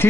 Τι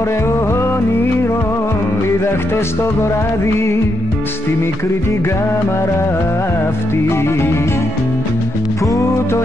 ωραίο όνειρο είδα χτες το βράδυ στη μικρή την κάμαρα αυτή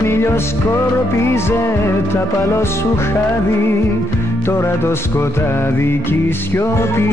που τον ήλιο σκορπίζε τα παλό σου χάδι τώρα το σκοτάδι κι η σιωπή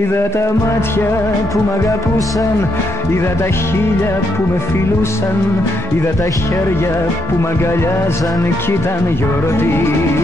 Είδα τα μάτια που μ' αγαπούσαν Είδα τα χείλια που με φιλούσαν Είδα τα χέρια που μ' αγκαλιάζαν κι ήταν γιορτή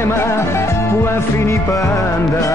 ένα ψέμα που αφήνει πάντα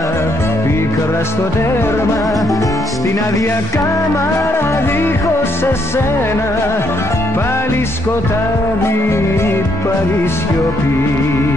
πίκρα στο τέρμα. Στην άδεια κάμαρα δίχως εσένα πάλι σκοτάδι, πάλι σιωπή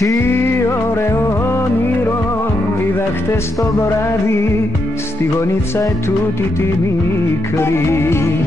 Τι ωραίο όνειρο είδα χτες το βράδυ στη γωνίτσα ετούτη τη μικρή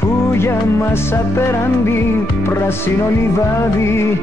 που για μας απέραντι πράσινο λιβάδι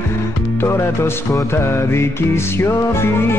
τώρα το σκοτάδι κι η σιωπή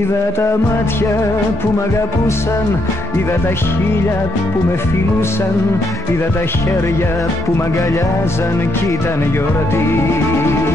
Είδα τα μάτια που μ' αγαπούσαν Είδα τα χείλια που με φιλούσαν Είδα τα χέρια που μ' αγκαλιάζαν κι ήταν γιορτή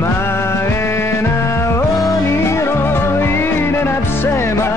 Μα ένα όνειρο είναι ένα ψέμα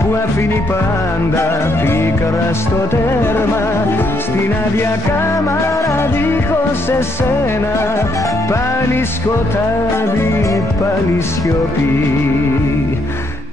που αφήνει πάντα πίκρα στο τέρμα. Στην άδεια κάμαρα δίχως εσένα πάλι σκοτάδι, πάλι σιωπή.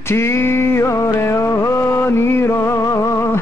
Τι ωραίο όνειρο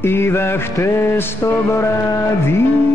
είδα χτες το βράδυ